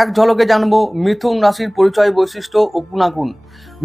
এক ঝলকে জানব মিথুন রাশির পরিচয় বৈশিষ্ট্য ও গুণাগুণ।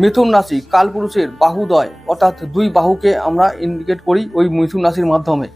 মিথুন রাশি কালপুরুষের বাহুদয়, অর্থাৎ দুই বাহুকে আমরা ইন্ডিকেট করি ওই মিথুন রাশির মাধ্যমে।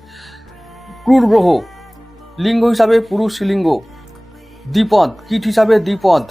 ক্রুর গ্রহ, লিঙ্গ হিসাবে পুরুষ লিঙ্গ, দ্বিপদ, কীট হিসাবে দ্বিপদ,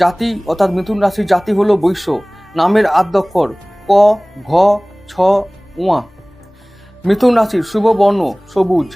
জাতি, অর্থাৎ মিথুন রাশির জাতি হলো বৈশ্য, নামের আদ্যক্ষর ক, ঘ, ছ উয়া মিথুন রাশির শুভ বর্ণ সবুজ,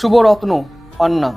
শুভ রত্ন পান্না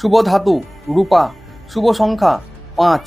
শুভ ধাতু, রূপা শুভ সংখ্যা পাঁচ,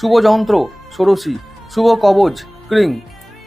শুভ যন্ত্র ষোড়শী, শুভ কবচ ক্রিং,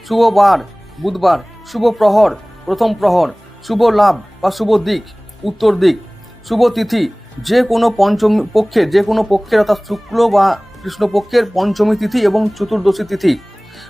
শুভ বার বুধবার, শুভ প্রহর প্রথম প্রহর, শুভ লাভ বা শুভ দিক উত্তর দিক, শুভ তিথি যে কোনো পঞ্চমী পক্ষের যে কোনো পক্ষের অর্থাৎ শুক্ল বা কৃষ্ণপক্ষের পঞ্চমী তিথি এবং চতুর্দশী তিথি,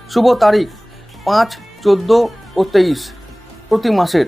শুভ তারিখ পাঁচ, চোদ্দ ও তেইশ প্রতি মাসের।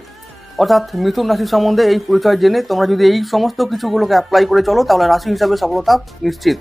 অর্থাৎ মিথুন রাশি সম্বন্ধে এই পরিচয় জেনে তোমরা যদি এই সমস্ত কিছুগুলোকে অ্যাপ্লাই করে চলো, তাহলে রাশি হিসাবে সফলতা নিশ্চিত।